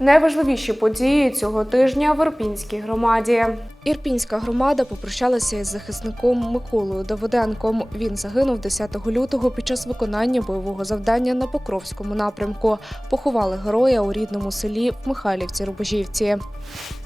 Найважливіші події цього тижня в Ірпінській громаді. Ірпінська громада попрощалася із захисником Миколою Давиденком. Він загинув 10 лютого під час виконання бойового завдання на Покровському напрямку. Поховали героя у рідному селі в Михайлівці-Рубежівці.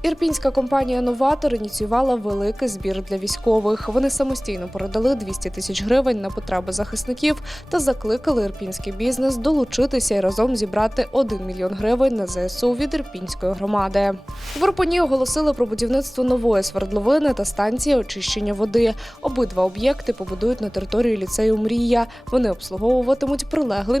Ірпінська компанія Новатор ініціювала великий збір для військових. Вони самостійно передали 200 тисяч гривень на потреби захисників та закликали ірпінський бізнес долучитися і разом зібрати 1 мільйон гривень на ЗСУ від ірпінської громади. В Ірпені оголосили про будівництво нової свердловини та станції очищення води. Обидва об'єкти побудують на території ліцею Мрія. Вони обслуговуватимуть прилеглий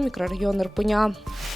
мікрорайон Ірпеня.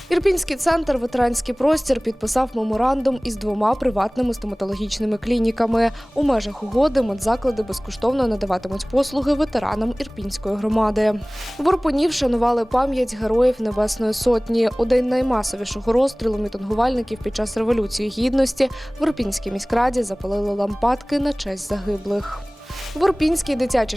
Ірпінський центр ветеранський простір підписав меморандум із двома приватними стоматологічними клініками. У межах угоди медзаклади безкоштовно надаватимуть послуги ветеранам Ірпінської громади. В Ірпені вшанували пам'ять героїв Небесної Сотні. У день наймасовішого розстрілу мітингувальників під час революції гідності в Ірпінській міськраді запалили лампадки на честь загиблих. В Ірпінській дитячій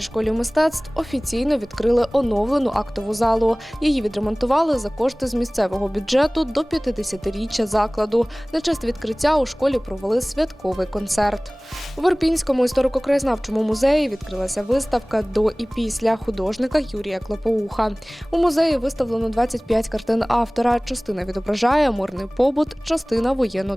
школі мистецтв офіційно відкрили оновлену актову залу. Її відремонтували за кошти з місцевого бюджету до 50-річчя закладу. На честь відкриття у школі провели святковий концерт. В Ірпінському історико-краєзнавчому музеї відкрилася виставка до і після художника Юрія Клопоуха. У музеї виставлено 25 картин автора. Частина відображає мирний побут, частина воєнну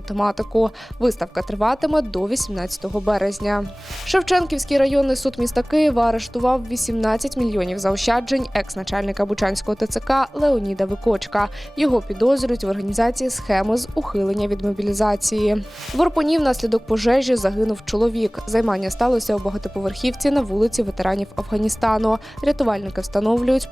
тематику. Виставка триватиме до 18 березня. Шевченківський районний суд міста Києва арештував 18 мільйонів заощаджень екс-начальника Бучанського ТЦК Леоніда Викочка. Його підозрюють в організації схеми з ухилення від мобілізації. В Орпоні внаслідок пожежі загинув чоловік. Займання сталося у багатоповерхівці на вулиці ветеранів Афганістану. Рятувальники встановлюють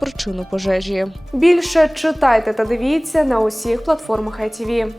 причину пожежі. Більше читайте та дивіться на усіх платформах ITV.